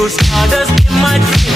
push hard, just get my.